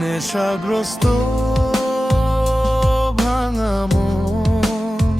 নেশাগ্রস্ত ভাঙা মন,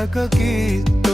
একাকিত্ব,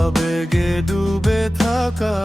আবেগে ডুবে থাকা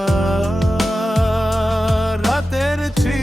রাতের ছি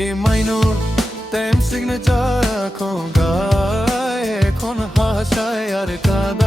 এ মাইনর তেম সিগনেচার এখন গায়, এখন হাসায় আর কাদায়।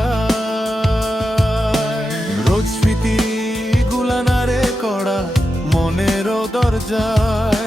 the dark.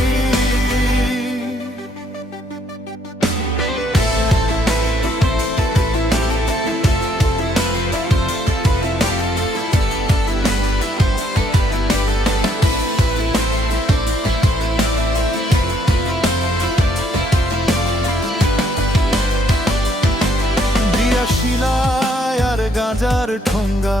ঠোঙ্গা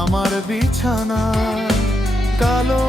আমার বিছানা। কালো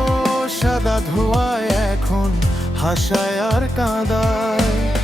সাদা ধোয়ায় এখন হাসায় আর কাঁদায়।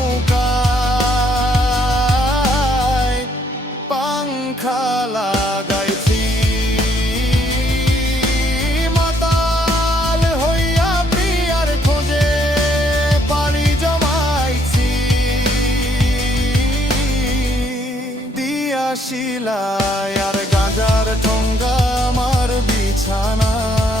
শিলায় আর গাঁজার ঠোঙ্গা আমার বিছানায়।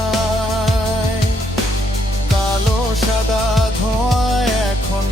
কালো সাদা ধোঁয়ায় এখন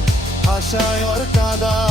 আশায় আর কাদা।